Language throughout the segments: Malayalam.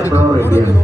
എപ്പോഴും റെഡിയാണ്.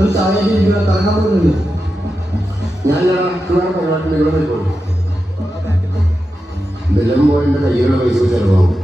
ഒരു ചായ പോകുന്നില്ല ഞാൻ വേറെ പരിപാടി ഇവിടെ പോയിക്കോളൂ ബെല്ലം പോയിന്റെ കയ്യിലുള്ള പൈസ ചെലവാകും.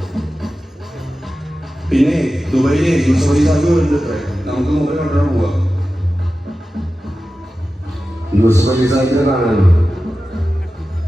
പിന്നെ ദുബായിലെ യൂസഫലി സാഹിബ് വരുന്നുണ്ട് നമുക്ക് മുമ്പിൽ കണ്ടോ പോവാ. യൂസഫ് അലി സാഹിബിനെ കാണാനോ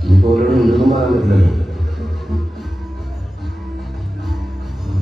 ഇനിയിപ്പോ അവരോട് ഉണ്ടെന്നും പറയാൻ പറ്റില്ലല്ലോ.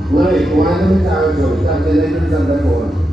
നിങ്ങളെ പോകാനൊന്നും ചായ ചോദിച്ചു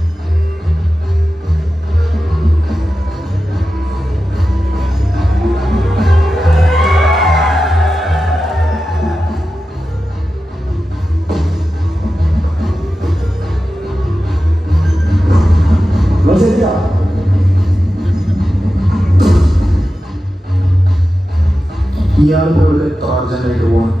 ഇയാൾ ഇവിടെ എത്ര അർജന്റായിട്ട് പോകണം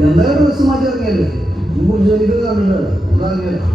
എന്താ ഡ്രസ് മാറ്റി ഇറങ്ങിയല്ലേ ജോലിക്ക് കണ്ടില്ല അതറിയാലോ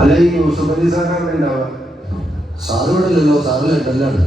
അല്ല ഈ യൂസഫ് അലി സാറാണ് ഉണ്ടാവുക സാറ് ഇവിടെ ഇല്ലല്ലോ സാറ് ലണ്ടനിലാണ്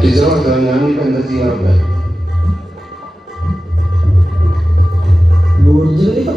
ടീച്ചർ പറഞ്ഞാൽ ഞാൻ ഇപ്പൊ എന്താ ചെയ്യാറുണ്ട്?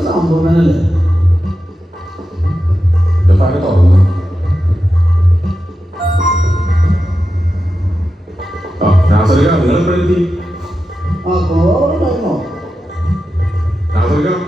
സംഭവമല്ലേ ഇതൊക്കെ തുറന്നു നിങ്ങൾ എപ്പോഴെത്തി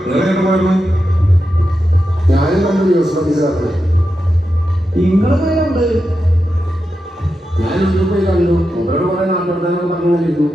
നിങ്ങൾ എങ്ങനെ പോയിരുന്നു? ഞാനും കണ്ടു യൂസഫ് അലി സാറിനെ കയ്യിലുണ്ട് ഞാൻ വീട്ടിൽ പോയി കണ്ടു. അവരോട് കുറെ നാട്ടുവർത്തനങ്ങൾ പറഞ്ഞുകൊണ്ടിരുന്നു.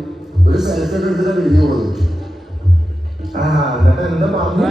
ഒരു സെൽഫി എടുത്തിട്ട് പോകുന്നു ആ എന്നിട്ട് എന്താ പറഞ്ഞു?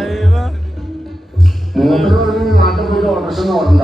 മൂപ്പര് പറഞ്ഞു നാട്ടിൽ പോയിട്ട് ഓടണ്ട.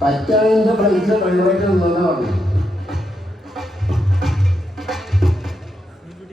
പറ്റാണെങ്കിൽ ഫ്ലൈറ്റിലെ വെള്ളമായിട്ട് നിന്നാ